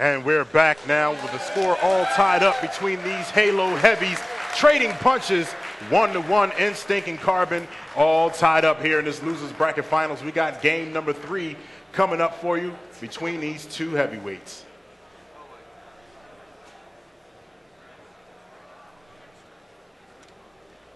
And we're back now with the score all tied up between these Halo heavies, trading punches, one to one, Instinct and Carbon, all tied up here in this losers bracket finals. We got game number three coming up for you between these two heavyweights.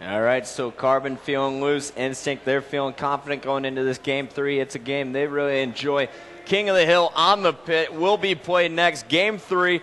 All right, so Carbon feeling loose, Instinct, they're feeling confident going into this game three. It's a game they really enjoy. King of the Hill on the pit will be played next. Game three,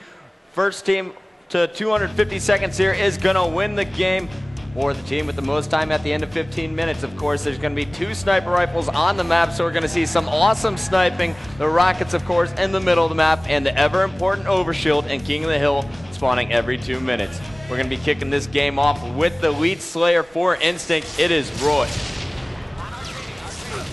first team to 250 seconds here is going to win the game. Or the team with the most time at the end of 15 minutes. Of course, there's going to be two sniper rifles on the map, so we're going to see some awesome sniping. The rockets, of course, in the middle of the map, and the ever important overshield and King of the Hill spawning every two minutes. We're going to be kicking this game off with the lead slayer for Instinct. It is Roy.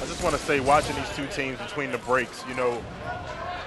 I just want to say, watching these two teams between the breaks, you know,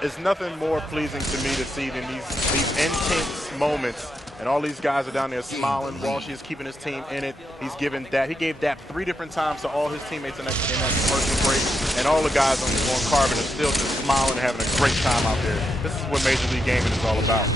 it's nothing more pleasing to me to see than these, these intense moments and all these guys are down there smiling. Walsh is keeping his team in it. He's giving that. He gave that three different times to all his teammates in that, in that commercial break. And all the guys on, on Carbon are still just smiling and having a great time out there. This is what Major League Gaming is all about.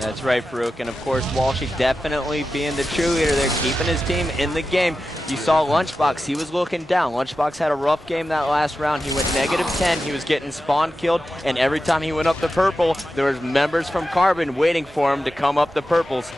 That's right, Farouk. And of course, Walshy definitely being the cheerleader there, keeping his team in the game. You saw Lunchbox, he was looking down. Lunchbox had a rough game that last round. He went negative 10. He was getting spawn killed. And every time he went up the purple, there was members from Carbon waiting for him to come up the purples.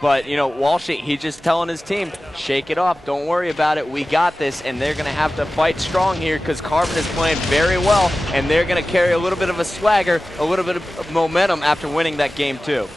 But, you know, Walsh, he's just telling his team, shake it off. Don't worry about it. We got this. And they're going to have to fight strong here because Carbon is playing very well. And they're going to carry a little bit of a swagger, a little bit of momentum after winning that game, too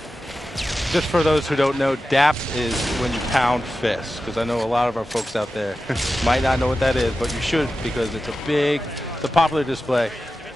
just for those who don't know, DAP is when you pound fists, because I know a lot of our folks out there might not know what that is, but you should because it's a big, it's a popular display.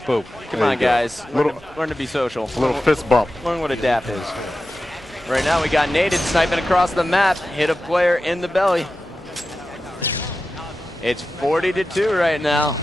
Boom. Come there on, guys. Learn, little, to, learn to be social. A little fist bump. Learn what a DAP is. Right now we got Naded sniping across the map, hit a player in the belly. It's 40 to 2 right now.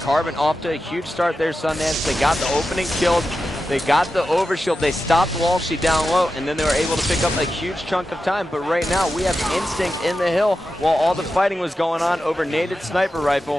Carbon off to a huge start there, Sundance. They got the opening killed. They got the overshield. They stopped Walshy down low, and then they were able to pick up a huge chunk of time. But right now, we have Instinct in the hill while all the fighting was going on over Naded Sniper Rifle.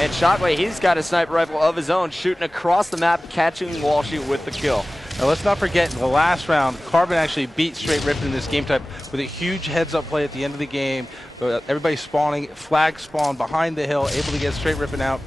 And Shockwave, he's got a sniper rifle of his own, shooting across the map, catching Walshy with the kill. Now let's not forget, in the last round, Carbon actually beat Str8 Rippin in this game type with a huge heads-up play at the end of the game. Uh, everybody spawning, flag spawn behind the hill, able to get Str8 Rippin out.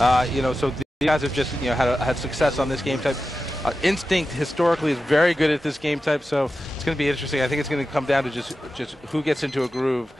Uh, you know, so these guys have just you know had, a, had success on this game type. Uh, Instinct historically is very good at this game type, so it's going to be interesting. I think it's going to come down to just just who gets into a groove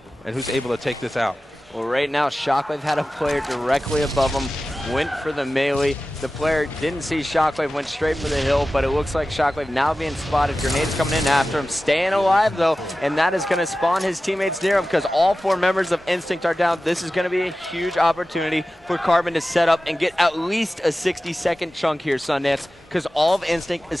and who's able to take this out. Well, right now, Shockwave had a player directly above him, went for the melee. The player didn't see Shockwave, went straight for the hill, but it looks like Shockwave now being spotted. Grenades coming in after him, staying alive, though, and that is going to spawn his teammates near him because all four members of Instinct are down. This is going to be a huge opportunity for Carbon to set up and get at least a 60-second chunk here, Sundance, because all of Instinct is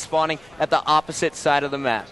spawning at the opposite side of the map.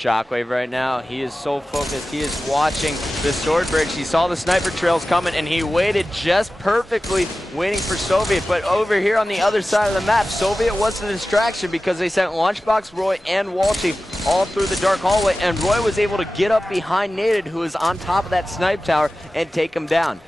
Shockwave right now, he is so focused. He is watching the sword bridge. He saw the sniper trails coming and he waited just perfectly waiting for Soviet. But over here on the other side of the map, Soviet was the distraction because they sent Lunchbox, Roy, and Walshy all through the dark hallway. And Roy was able to get up behind Naded, who is on top of that snipe tower, and take him down.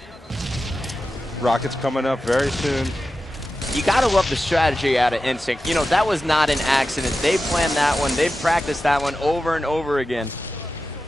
Rockets coming up very soon you got to love the strategy out of Instinct. You know, that was not an accident. They planned that one. They've practiced that one over and over again.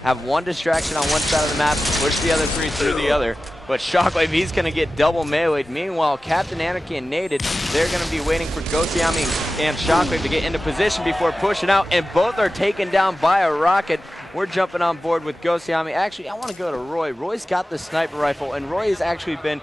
Have one distraction on one side of the map, push the other three through the other. But Shockwave, he's going to get double meleeed. Meanwhile, Captain Anarchy and Naded, they're going to be waiting for Ghostayame and Shockwave to get into position before pushing out, and both are taken down by a rocket. We're jumping on board with Ghostayame. Actually, I want to go to Roy. Roy's got the sniper rifle, and Roy has actually been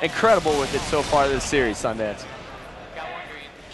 incredible with it so far this series, Sundance.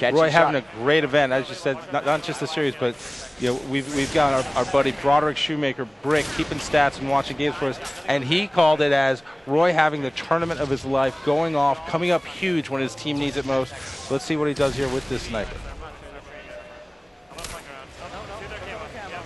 Roy having a great event, as you said, not, not just the series, but you know we've we've got our, our buddy Broderick Shoemaker Brick keeping stats and watching games for us, and he called it as Roy having the tournament of his life, going off, coming up huge when his team needs it most. Let's see what he does here with this sniper.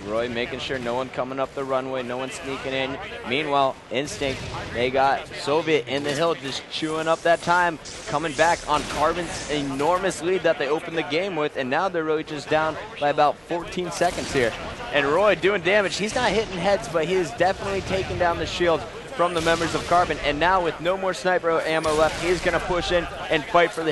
Roy making sure no one coming up the runway, no one sneaking in. Meanwhile, Instinct, they got Soviet in the hill just chewing up that time, coming back on Carbon's enormous lead that they opened the game with, and now they're really just down by about 14 seconds here. And Roy doing damage. He's not hitting heads, but he is definitely taking down the shield from the members of Carbon. And now with no more sniper ammo left, he's going to push in and fight for the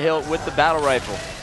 hill with the battle rifle.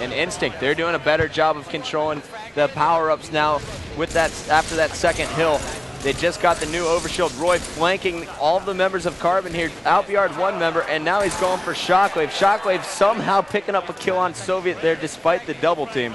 And Instinct, they're doing a better job of controlling the power-ups now with that after that second hill. They just got the new overshield. Roy flanking all the members of Carbon here. Outbeyard one member, and now he's going for Shockwave. Shockwave somehow picking up a kill on Soviet there despite the double team.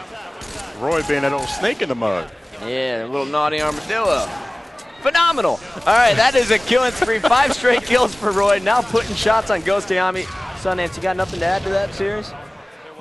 Roy being that old snake in the mud. Yeah, a little naughty armadillo. Phenomenal. All right, that is a killing spree. Five straight kills for Roy. Now putting shots on Ghostayame. Sundance, you got nothing to add to that series?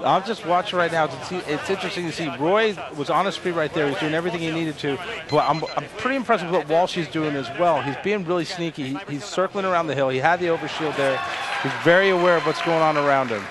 I'm just watching right now. See, it's interesting to see. Roy was on a speed right there. He's doing everything he needed to. But I'm, I'm pretty impressed with what Walshy's doing as well. He's being really sneaky. He, he's circling around the hill. He had the overshield there. He's very aware of what's going on around him.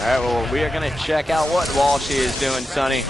All right, well, we are going to check out what Walshy is doing, Sonny.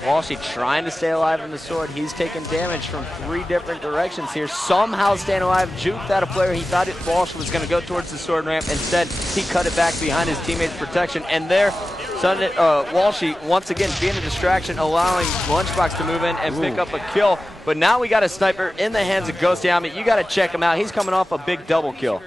Walshy trying to stay alive in the sword. He's taking damage from three different directions here. Somehow staying alive. Juked out a player. He thought it, Walsh was going to go towards the sword ramp. Instead, he cut it back behind his teammate's protection. And there, Sunday, uh, Walshy once again being a distraction, allowing Lunchbox to move in and Ooh. pick up a kill. But now we got a sniper in the hands of Ghostayame. You got to check him out. He's coming off a big double kill.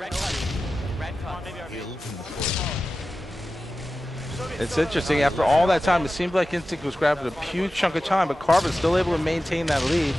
It's interesting. After all that time, it seemed like Instinct was grabbing a huge chunk of time, but Carbon's still able to maintain that lead.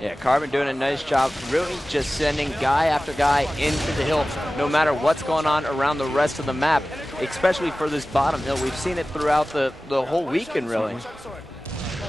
Yeah, Carbon doing a nice job, really just sending guy after guy into the hill, no matter what's going on around the rest of the map, especially for this bottom hill. We've seen it throughout the, the whole weekend, really.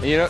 You know,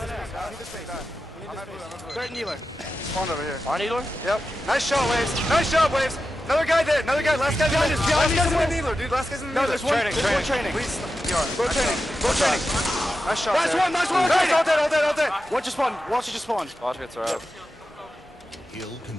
Third Needler. Spawned over here. On Needler? Yep. Nice shot, Waves. Nice shot, Waves. Another guy there. Another guy. Last guy's in the Last guy's in the Needler, dude. Last guy's in the needler. No, there's one. Training, There's one training. training. Please. Yeah. Go training. Nice training. shot. Nice shot. Nice there. one. Nice one. Nice. All dead. All dead. All dead. One just spawned. Walsh just spawned. Watch gets are out.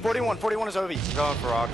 41. 41 is OV. I'm going for rocks.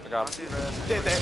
I got him. They, they,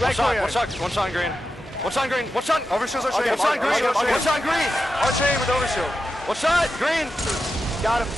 One shot, one shot, one shot green. One shot on green, one shot. Overshield's our chain. one shot green. One shot green. Our chain with overshield. One shot, green. Got him.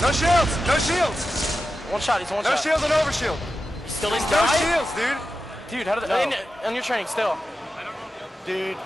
No shields. No shields. One shot. He's one No shot. shields and overshield. He still didn't No die? shields, dude. Dude, how did No. in, on your training still? Dude,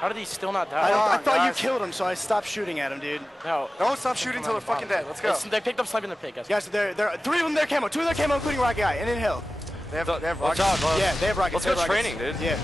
how did he still not die? I, I thought guys. you killed him, so I stopped shooting at him, dude. no. Don't stop shooting until they're fucking dead. Let's go. It's- they picked up sniper in the pit, guys. Guys, they're, they're, three of them, they're camo. Two of them, they're camo, including Rocket Guy, and in Hill. They have, they have Watch rockets. out, bro. Yeah, they have rockets. Let's go rockets. training, dude. Yeah.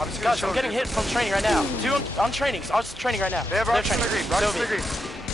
I'm just gonna Guys, show I'm getting hit from training right now. Two on, on training. I was training right now. They have rockets in the green. Rockets in the green.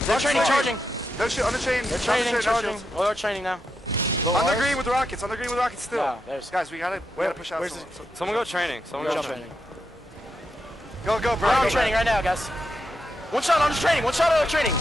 They're training, charging. No shit on the chain. They're training, charging. shields. Oh, they're training now. On the green with the rockets. On the green with rockets still. Yeah, there's- Guys, we gotta, we gotta push out. where's some- some- Someone go training. Someone go They're training. training. Go, go, bro. I'm Go, training right now, guys. One shot on the training. One shot on the training.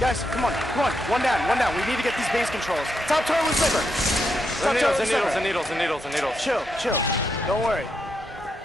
Guys, come on, come on. One down, one down. We need to get these base controls. Top turret with Slipper. Top And needles, with and needles, Slipper. and needles, and needles, and needles. Chill, chill. Don't worry.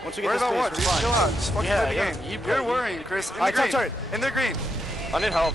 Once we get Worry this about base, what? we're Just fine. chill out. Just fucking Yeah, play the you're- game. you You're worrying, Chris. In the Alright, top green. turret. In the green. I need help.